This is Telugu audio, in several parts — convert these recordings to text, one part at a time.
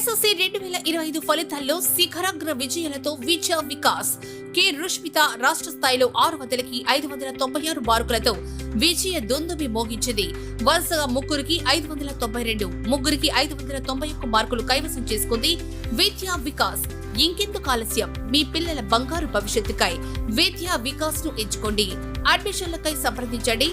ఎస్ఎస్సి రెండు వేల ఇరవై ఐదు ఫలితాల్లో శిఖరాగ్ర విజయాలతో విద్యా వికాస్. కె. రుష్మిత రాష్ట్ర స్థాయిలో ఆరు వందలకి ఐదు వందల తొంభై ఆరు మార్కులతో విజయ దొందుబి మోగించింది. వరుసగా ముగ్గురికి ఐదు వందల తొంభై రెండు ముగ్గురికి ఐదు వందల తొంభై ఒక్క మార్కులు కైవసం చేసుకుంది విద్యా వికాస్. ఇంకెందుకు ఆలస్యం? మీ పిల్లల బంగారు భవిష్యత్తుకై విద్యా వికాస్ను ఎంచుకోండి. అడ్మిషన్లకై సంప్రదించండి.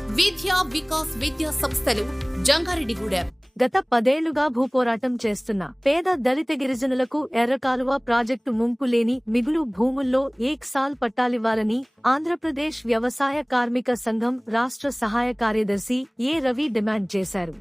విద్యా వికాస్ విద్యా సంస్థలు జంగారెడ్డిగూడెం. గత పదేళ్ళుగా భూపోరాటం చేస్తున్న పేద దళిత గిరిజనులకు ఎర్రకాలువ ప్రాజెక్టు ముంపు లేని మిగులు భూముల్లో ఏక్ సాల్ పట్టాలివ్వాలని ఆంధ్రప్రదేశ్ వ్యవసాయ కార్మిక సంఘం రాష్ట్ర సహాయ కార్యదర్శి ఏ రవి డిమాండ్ చేశారు.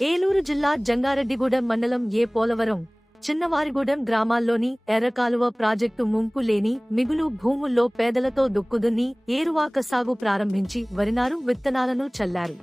ఏలూరు జిల్లా జంగారెడ్డిగూడెం మండలం ఏ పోలవరం చిన్నవారిగూడెం గ్రామాల్లోని ఎర్రకాలువ ప్రాజెక్టు ముంపు లేని మిగులు భూముల్లో పేదలతో దుక్కుదున్ని ఏరువాక సాగు ప్రారంభించి వరినారు విత్తనాలను చల్లారు.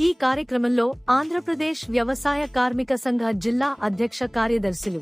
ఈ కార్యక్రమంలో ఆంధ్రప్రదేశ్ వ్యవసాయ కార్మిక సంఘ జిల్లా అధ్యక్ష కార్యదర్శులు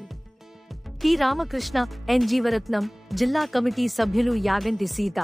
టి రామకృష్ణ ఎన్ జీవరత్నం జిల్లా కమిటీ సభ్యులు యాగంటి సీత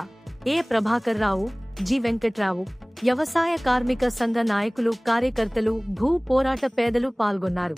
ఏ ప్రభాకర్ రావు జి వెంకట్రావు వ్యవసాయ కార్మిక సంఘ నాయకులు కార్యకర్తలు భూ పోరాట పేదలు పాల్గొన్నారు.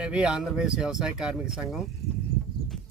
రవి ఆంధ్రప్రదేశ్ వ్యవసాయ కార్మిక సంఘం.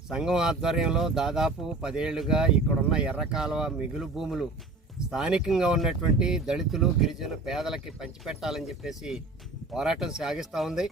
సంఘం ఆధ్వర్యంలో దాదాపు పదేళ్ళుగా ఇక్కడున్న ఎర్రకాలువ మిగులు భూములు స్థానికంగా ఉన్నటువంటి దళితులు గిరిజన పేదలకి పంచిపెట్టాలని చెప్పేసి పోరాటం సాగిస్తూ ఉంది.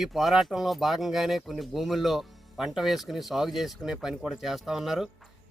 ఈ పోరాటంలో భాగంగానే కొన్ని భూముల్లో పంట వేసుకుని సాగు చేసుకునే పని కూడా చేస్తూ ఉన్నారు.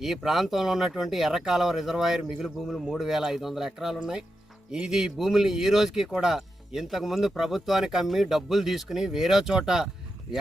ఈ ప్రాంతంలో ఉన్నటువంటి ఎర్రకాలవ రిజర్వాయర్ మిగులు భూములు మూడు వేల ఐదు వందల ఎకరాలు ఉన్నాయి ఇది ఈ భూముల్ని ఈ రోజుకి కూడా ఇంతకుముందు ప్రభుత్వానికి అమ్మి డబ్బులు తీసుకుని వేరే చోట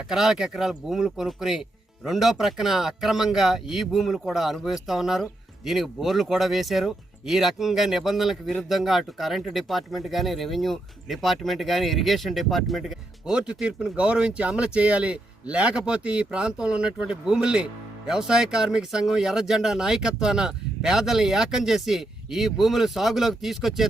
ఎకరాలకు ఎకరాల భూములు కొనుక్కుని రెండో ప్రక్కన అక్రమంగా ఈ భూములు కూడా అనుభవిస్తూ ఉన్నారు. దీనికి బోర్లు కూడా వేశారు. ఈ రకంగా నిబంధనలకు విరుద్ధంగా అటు కరెంటు డిపార్ట్మెంట్ కానీ రెవెన్యూ డిపార్ట్మెంట్ కానీ ఇరిగేషన్ డిపార్ట్మెంట్ కానీ కోర్టు తీర్పును గౌరవించి అమలు చేయాలి. లేకపోతే ఈ ప్రాంతంలో ఉన్నటువంటి భూముల్ని వ్యవసాయ కార్మిక సంఘం ఎర్రజెండా నాయకత్వాన పేదల్ని ఏకం చేసి ఈ భూములు సాగులోకి తీసుకొచ్చే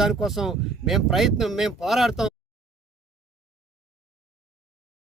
దానికోసం మేము ప్రయత్నం మేము పోరాడతాం.